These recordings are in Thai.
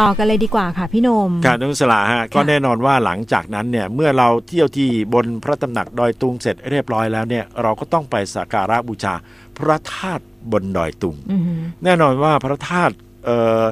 ต่อกันเลยดีกว่าค่ะพี่หนมการนุสลาฮะก็แน่นอนว่าหลังจากนั้นเนี่ยเมื่อเราเที่ยวที่บนพระตำหนักดอยตุงเสร็จเรียบร้อยแล้วเนี่ยเราก็ต้องไปสักการะบูชาพระธาตุบนดอยตุงอือหือแน่นอนว่าพระธาตุเอ่อ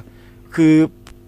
คือ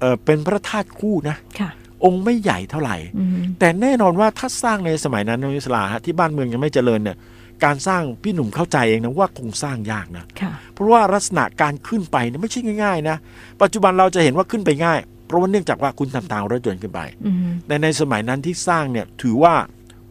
เอ่อเป็นพระธาตุคู่นะค่ะองค์ไม่ใหญ่เท่าไหร่อือหือแต่แน่นอนว่าถ้าสร้างในสมัยนั้นนุสลาฮะที่บ้านเมืองยังไม่เจริญเนี่ย การสร้างพี่หนุ่มเข้าใจเองนะว่าคงสร้างยากนะค่ะเพราะว่าลักษณะการขึ้นไปเนี่ยไม่ใช่ง่ายๆนะปัจจุบันเราจะเห็นว่าขึ้นไปง่าย เพราะว่าเนื่องจากว่าคุณทำทางรถยนต์ขึ้นไปอือหือแต่ในสมัยนั้นที่สร้างเนี่ยถือว่า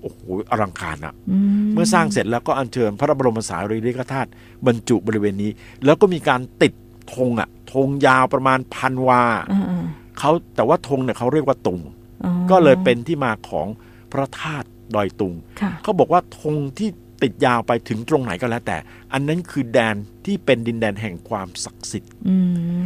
โอ้โหอลังการอะอืเมื่อสร้างเสร็จแล้วก็อัญเชิญพระบรมสารีริกธาตุบรรจุบริเวณนี้ แล้วก็มีการติดธงอะธงยาวประมาณพันวาอ่าอ่าเขาแต่ว่าธงเนี่ยเขาเรียกว่าตุงอ๋อก็เลยเป็นที่มาของพระธาตุดอยตุงค่ะเขาบอกว่าธงที่ ติดยาวไปถึงตรงไหนก็แล้วแต่ อันนั้นคือแดนที่เป็นดินแดนแห่งความศักดิ์สิทธิ์อื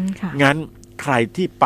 มค่ะงั้นใครที่ไป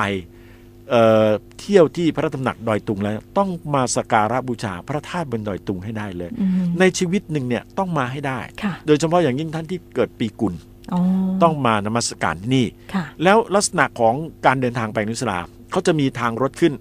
เอ่อเที่ยวที่พระตำหนักดอยตุงแล้ว ต้องมาสักการะบูชาพระธาตุบนดอยตุงให้ได้เลยอือหือในชีวิตหนึ่งเนี่ยต้องมาให้ได้ค่ะโดยเฉพาะอย่างยิ่งท่านที่เกิดปีกุลอ๋อต้องมานมัสการที่นี่ค่ะแล้วลักษณะของการเดินทางไปนุสลาเขาจะมีทางรถขึ้น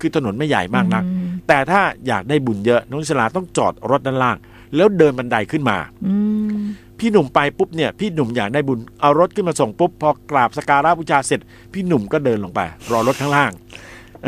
คือถนนไม่ใหญ่มากนักอืมแต่ถ้าอยากได้บุญเยอะนุสลาต้องจอดรถด้านล่าง แล้วเดินบันไดขึ้นมาอืมพี่หนุ่มไปปุ๊บเนี่ยพี่หนุ่มอยากได้บุญเอารถขึ้นมาส่งปุ๊บพอกราบสกการะบูชาเสร็จ พี่หนุ่มก็เดินลงไป รอรถข้างล่าง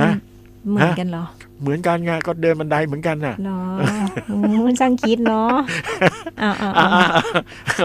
นะเหมือนกันเหรอ เหมือนกันไงก็เดินบันไดเหมือนกันน่ะเหรออืมมันช่างคิดเนาะอ่าอ่าอ่าอ่า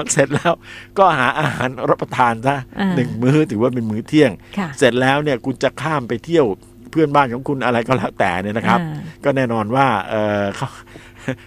ๆเสร็จแล้วก็หาอาหารรับประทานซะอ่าหนึ่งมื้อถือว่าเป็นมื้อเที่ยงค่ะเสร็จแล้วเนี่ยคุณจะข้ามไปเที่ยวเพื่อนบ้านของคุณอะไรก็แล้วแต่เนี่ยนะครับอ่าก็แน่นอนว่าเออ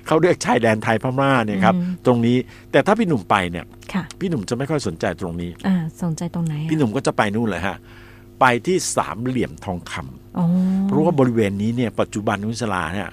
เขาเขาเรียกชายแดนไทยพม่าเนี่ยครับอืมตรงนี้แต่ถ้าพี่หนุ่มไปเนี่ยค่ะพี่หนุ่มจะไม่ค่อยสนใจตรงนี้อ่าสนใจตรงไหนอะพี่หนุ่มก็จะไปนู่นเลยฮะไปที่สามเหลี่ยมทองคำอ๋อเพราะว่าบริเวณนี้เนี่ยปัจจุบันนุสลาเนี่ย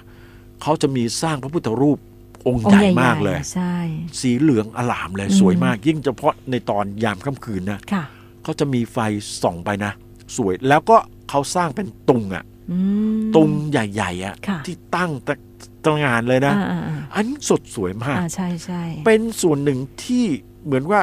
เขาจะมีสร้างพระพุทธรูปองค์องใหค์ญ่ใหญ่มากเลยใช่สีเหลืองอลามเลยอืมสวยมาก ยิ่งเฉพาะในตอนยามค่ำคืนนะค่ะเขาจะมีไฟส่องไปนะ สวยแล้วก็เขาสร้างเป็นตุงอะอืม ตุงใหญ่ๆอะค่ะที่ตั้งตะตระหงานเลยนะอ่าอ่าอ่าอันนี้สดสวยมากอ่าใช่ใช่เป็นส่วนหนึ่งที่เหมือนว่า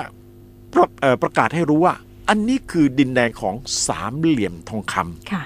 ประเอ่อประกาศให้รู้ว่า อันนี้คือดินแดนของสามเหลี่ยมทองคำค่ะ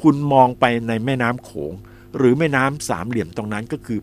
คุณมองไปในแม่น้ำโขง หรือแม่น้ำสามเหลี่ยมตรงนั้นก็คือ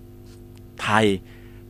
ไทย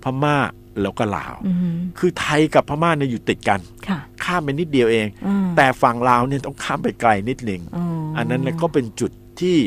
พม่าแล้วก็ลาวอืมคือไทยกับพม่าเนี่ยอยู่ติดกันค่ะข้ามไปนิดเดียวเองอ่าแต่ฝั่งลาวเนี่ยต้องข้ามไปไกลนิดหนึ่งอ๋ออันนั้นเนี่ยก็เป็นจุดที่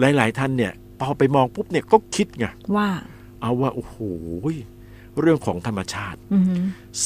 หลาย ๆ ท่านเนี่ยพอไปมองปุ๊บเนี่ยก็คิดไงว่า เอาว่าโอ้โหเรื่องของธรรมชาติอืม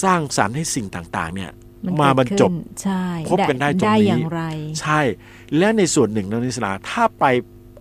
สร้างสรรค์ให้สิ่งต่าง ๆ เนี่ยนมาบรรจบเกิดขึ้นใช่พบกันได้ตรงนี้ได้อย่างไรใช่ และในส่วนหนึ่งนะนิสลาถ้าไป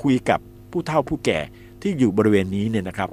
คุยกับผู้เฒ่าผู้แก่ที่อยู่บริเวณนี้เนี่ยนะครับ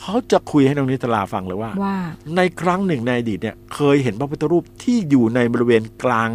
เขาจะคุยให้น้องนิตลาฟังเลยว่าว่าในครั้งหนึ่งในอดีตเนี่ยเคยเห็นพระพุทธรูปที่อยู่ในบริเวณกลาง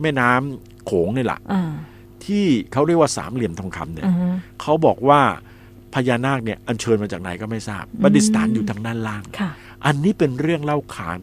แม่น้ำโขงนี่แหละอ่า ที่เขาเรียกว่าสามเหลี่ยมทองคำเนี่ยอ่าฮะเขาบอกว่าพญานาคเนี่ยอัญเชิญมาจากไหนก็ไม่ทราบประดิษฐานอยู่ทางด้านล่างค่ะอันนี้เป็นเรื่องเล่าขาน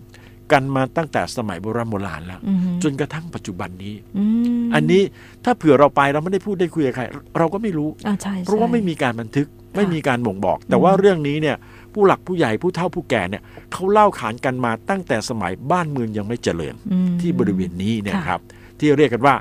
กันมาตั้งแต่สมัยโบราณโบราณแล้วอืมจนกระทั่งปัจจุบันนี้อืมอันนี้ถ้าเผื่อเราไปเราไม่ได้พูดได้คุยกับใคร เราก็ไม่รู้อ่าใช่เพราะว่าใช่ไม่มีการบันทึกไม่มีการบ่งบอก แต่ว่าเรื่องนี้เนี่ยผู้หลักผู้ใหญ่ผู้เฒ่าผู้แก่เนี่ยเขาเล่าขานกันมาตั้งแต่สมัยบ้านเมืองยังไม่เจริญอืมที่บริเวณนี้เนี่ยค่ะครับ ที่เรียกกันว่า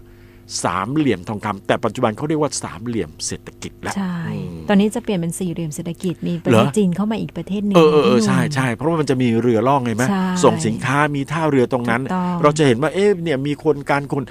สามเหลี่ยมทองคำแต่ปัจจุบันเขาเรียกว่าสามเหลี่ยมเศรษฐกิจแล้วใช่อืมตอนนี้จะเปลี่ยนเป็นสี่เหลี่ยมเศรษฐกิจมีประเหรเทอศจีนเข้ามาอีกประเทศหนึ่งเออเออเออพี่หนุ่มใช่ใช่เพราะว่ามันจะมีเรือล่องไงไหมใช่ส่งสินค้ามีท่าเรือตรงนั้นถูกต้องเราจะเห็นว่าเอ๊ะเนี่ยมีคนการคน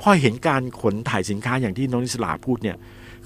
พอเห็นการขนถ่ายสินค้าอย่างที่น้องนิสลาพูดเนี่ย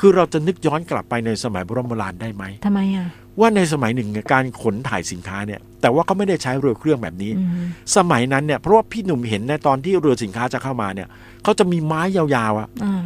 คือเราจะนึกย้อนกลับไปในสมัยโบราณโบราณได้ไหมทำไมอะ ว่าในสมัยหนึ่งเนี่ยการขนถ่ายสินค้าเนี่ยแต่ว่าเขาไม่ได้ใช้เรือเครื่องแบบนี้อืมสมัยนั้นเนี่ยเพราะว่าพี่หนุ่มเห็นในตอนที่เรือสินค้าจะเข้ามาเนี่ยเขาจะมีไม้ยาวๆอะอ่า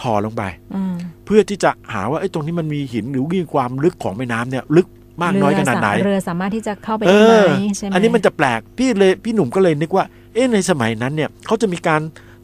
ถอลงไปอ่าเพื่อที่จะหาว่าไอ้ตรงนี้มันมีหินหรือมีความลึกของแม่น้ำเนี่ย ลึกมากน้อยขนาดไหนเรือสามารถที่จะเข้าไปเอได้อไหมใช่ไหมอันนี้มันจะแปลกพี่เลยพี่หนุ่มก็เลยนึกว่า เอ๊ะในสมัยนั้นเนี่ยเขาจะมีการ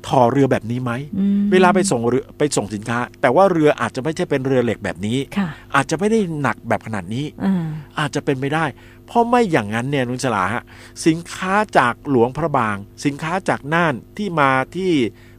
ถอเรือแบบนี้ไหมอืมเวลาไปส่งเรือไปส่งสินค้า แต่ว่าเรืออาจจะไม่ใช่เป็นเรือเหล็กแบบนี้ค่ะอาจจะไม่ได้หนักแบบขนาดนี้อ่าอาจจะเป็นไปได้ เพราะไม่อย่างนั้นเนี่ยนุนสลาฮะสินค้าจากหลวงพระบาง สินค้าจากน่านที่มาที่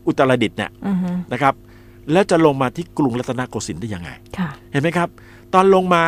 อุตรดิตถ์เนี่ยอ่าฮะนะครับ แล้วจะลงมาที่กรุงรัตนโกสินทร์ได้ยังไงค่ะเห็นไหมครับ ตอนลงมา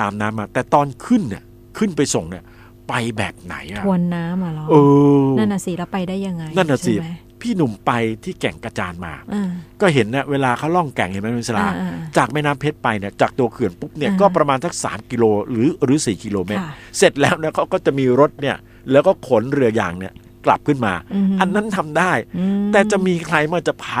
ตามน้ำมา แต่ตอนขึ้นเนี่ยขึ้นไปส่งเนี่ยไปแบบไหนอะทวนน้ำอะเหรอเออนั่นน่ะสิแล้วไปได้ยังไงนั่นน่ะสิใช่ไหม พี่หนุ่มไปที่แก่งกระจานมาอ่าก็เห็นนะเวลาเขาล่องแก่งเห็นไหมคุณสลาอ่าจากแม่น้ำเพชรไปเนี่ยจากตัวเขื่อนปุ๊บเนี่ยอ่าก็ประมาณสัก3กิโลหรือหรือ4กิโลเมตรค่ะเสร็จแล้วเนี่ยเขาก็จะมีรถเนี่ยแล้วก็ขนเรือยางเนี่ยกลับขึ้นมาอืมอันนั้นทำได้อืมแต่จะมีใครมาจะพา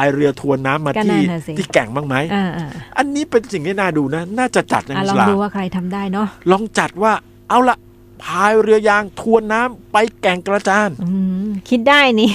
ยเรือทวนน้ำมาก็ที่นั่นน่ะสิที่แก่งบ้างไหมอ่าอ่าอันนี้เป็นสิ่งที่น่าดูนะ น่าจะจัดนะอะคุณลอสงลาดูว่าใครทำได้เนาะลองจัดว่าเอาละพายเรือยางทวนน้ำไปแก่งกระจานอืมคิดได้นี่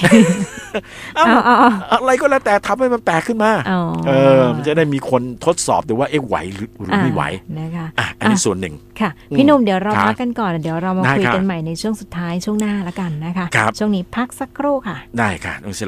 เอ้าเอาเอาเอาอะไรก็แล้วแต่ทำให้มันแปลกขึ้นมาอ๋อเออ มันจะได้มีคนทดสอบดูว่าเอ๊ะไหวหรือหรือไม่ไหวอ่านะคะอะอันนี้ส่วนหนึ่งค่ะอืมพี่หนุ่มเดี๋ยวเราครับพักกันก่อนเดี๋ยวเรามาได้คุยครับกันใหม่ในช่วงสุดท้ายช่วงหน้าละกันนะคะครับช่วงนี้พักสักครู่ค่ะ ได้ค่ะน้องศิลา